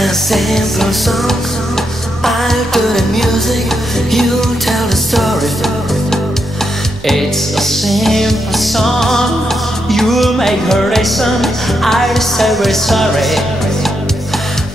A simple song. I'll do the music, you tell the story. It's a simple song. You'll make her listen. I'll say we're sorry.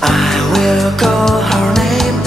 I will call her name.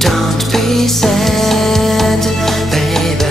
Don't be sad, baby.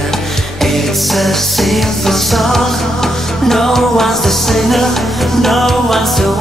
It's a simple song. No one's the singer, no one's the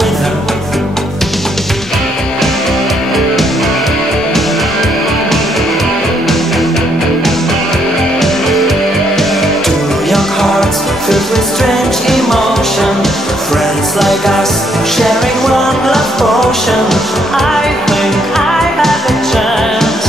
emotion. Friends like us sharing one love potion. I think I have a chance.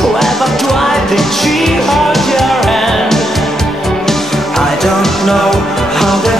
Whoever why did she hold your hand? I don't know how the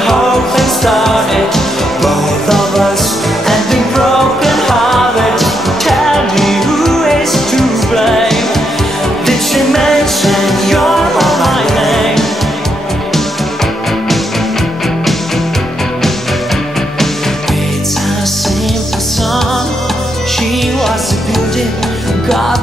was a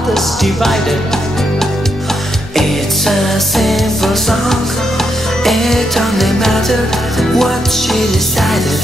us divided. It's a simple song. It only mattered what she decided.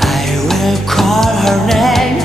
I will call her name.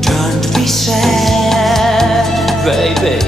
Don't be sad, baby.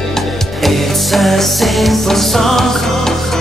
It's a simple song.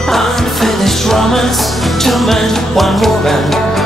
Unfinished romance. Two men, one woman.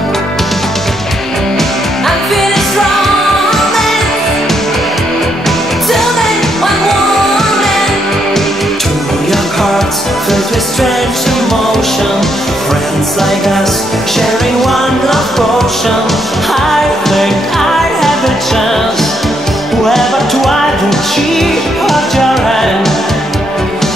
Emotion. Friends like us sharing one love potion.